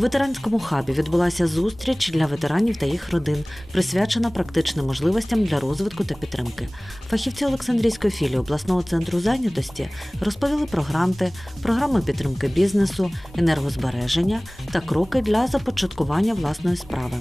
ветеранському хабі відбулася зустріч для ветеранів та їх родин, присвячена практичним можливостям для розвитку та підтримки. Фахівці Олександрійської філії обласного центру зайнятості розповіли про гранти, програми підтримки бізнесу, енергозбереження та кроки для започаткування власної справи.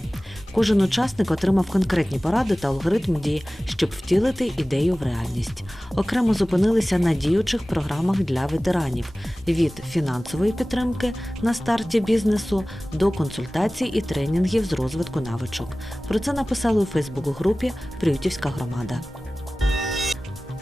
Кожен учасник отримав конкретні поради та алгоритм дій, щоб втілити ідею в реальність. Окремо зупинилися на діючих програмах для ветеранів від фінансової підтримки на старті бізнесу до консультацій і тренінгів з розвитку навичок. Про це написали у Фейсбук-групі Приютівська громада.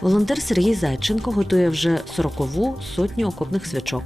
Волонтер Сергій Зайченко готує вже 40-ву сотню окопних свічок.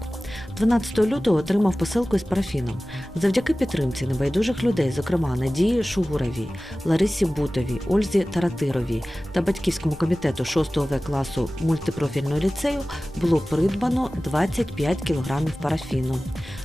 12 лютого отримав посилку із парафіном. Завдяки підтримці небайдужих людей, зокрема Надії Шугуровій, Ларисі Бутовій, Ользі Таратировій та батьківському комітету 6 В класу мультипрофільного ліцею було придбано 25 кілограмів парафіну.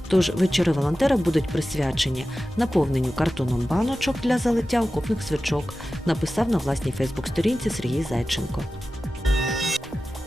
Тож вечори волонтера будуть присвячені наповненню картоном баночок для залиття окопних свічок, написав на власній Фейсбук-сторінці Сергій Зайченко.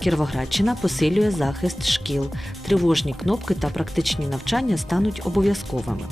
Кіровоградщина посилює захист шкіл. Тривожні кнопки та практичні навчання стануть обов'язковими.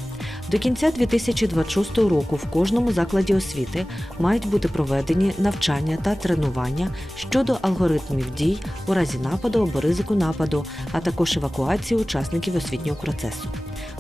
До кінця 2026 року в кожному закладі освіти мають бути проведені навчання та тренування щодо алгоритмів дій у разі нападу або ризику нападу, а також евакуації учасників освітнього процесу.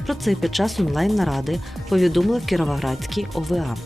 Про це під час онлайн-наради повідомили в Кіровоградській ОВА.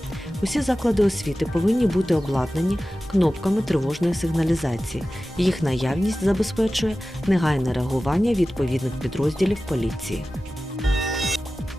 Усі заклади освіти повинні бути обладнані кнопками тривожної сигналізації. Їх наявність забезпечує негайне реагування відповідних підрозділів поліції.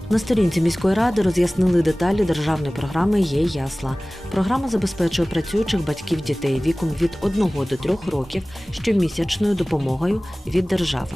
На сторінці міської ради роз'яснили деталі державної програми Є ясла. Програма забезпечує працюючих батьків дітей віком від 1 до 3 років щомісячною допомогою від держави.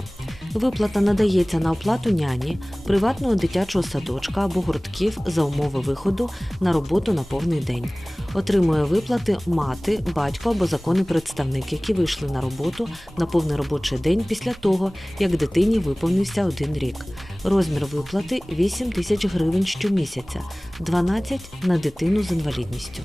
Виплата надається на оплату няні, приватного дитячого садочка або гуртків за умови виходу на роботу на повний день. Отримує виплати мати, батько або законний представник, які вийшли на роботу на повний робочий день після того, як дитині виповнився один рік. Розмір виплати 8 тисяч гривень щомісяця, 12 на дитину з інвалідністю.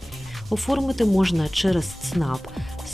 Оформити можна через ЦНАП,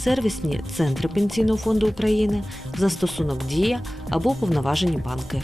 сервісні центри Пенсійного фонду України, застосунок Дія або повноважені банки.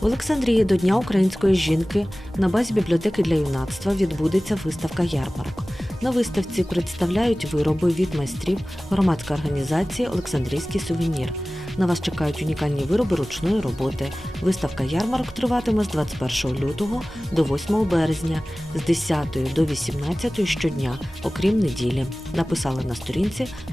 Олександрії до Дня української жінки на базі бібліотеки для юнацтва відбудеться виставка ярмарок. На виставці представляють вироби від майстрів громадської організації Олександрійський сувенір. На вас чекають унікальні вироби ручної роботи. Виставка ярмарок триватиме з 21 лютого до 8 березня з 10 до 18 щодня, окрім неділі. Написали на сторінці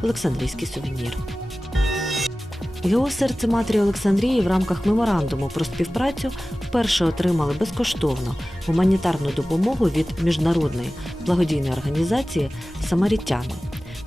Олександрійський сувенір. ГО серце матері Олександрії в рамках меморандуму про співпрацю вперше отримали безкоштовно гуманітарну допомогу від міжнародної благодійної організації Самарітяни.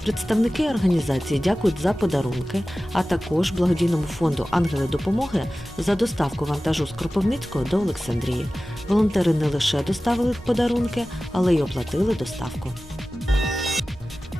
Представники організації дякують за подарунки, а також благодійному фонду Ангели допомоги за доставку вантажу з Кропивницького до Олександрії. Волонтери не лише доставили подарунки, але й оплатили доставку.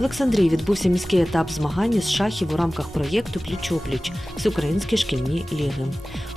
Олександрії відбувся міський етап змагань з шахів у рамках проєкту Пліч-опліч Всеукраїнські шкільні ліги.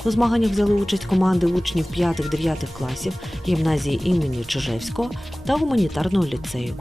У змаганнях взяли участь команди учнів 5-9 класів гімназії імені Чижевського та гуманітарного ліцею.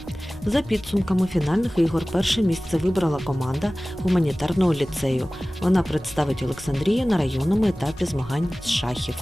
За підсумками фінальних ігор перше місце вибрала команда гуманітарного ліцею. Вона представить Олександрію на районному етапі змагань з шахів.